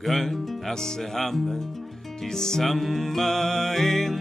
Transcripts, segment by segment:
Göln asse hammel, die samma in,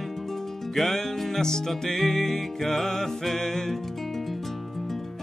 Göln as dort ega fält.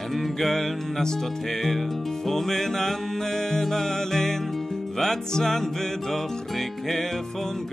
En Göln as dort her, vom in annen allein, wat san wir doch rick her von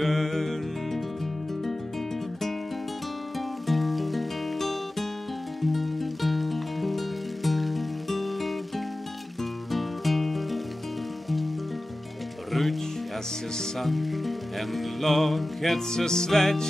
Göln. Rütsch as sang, en log het se svetch,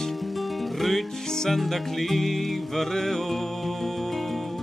Rütsch san da klivere o.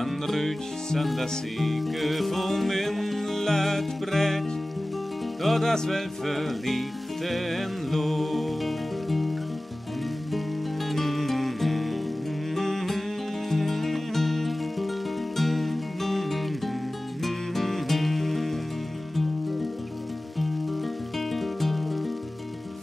An Rütsch san da siege vom min lat brett, då das väl förliefte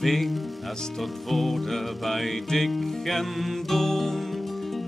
Wen hast dort wurde bei dicken Dom,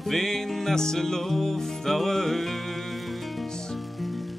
wen hast du Luft aues,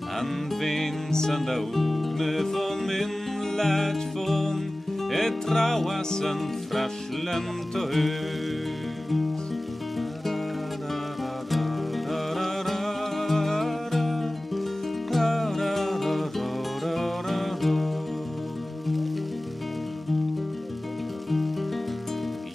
an wen san der Ugne von min lät von, et trauas en fraschlem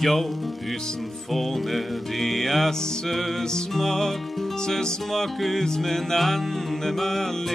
Jo, husen vorne, die asse smak, så smak us men annemalling.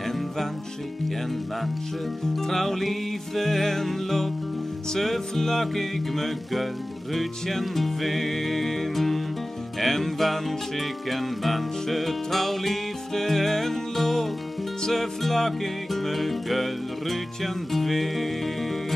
En vanskig, en manche, trau liefde en lopp, så flakkig med gøllrutjen vin. En vanskig, en manche, trau liefde en lopp, så flakkig med gøllrutjen vin.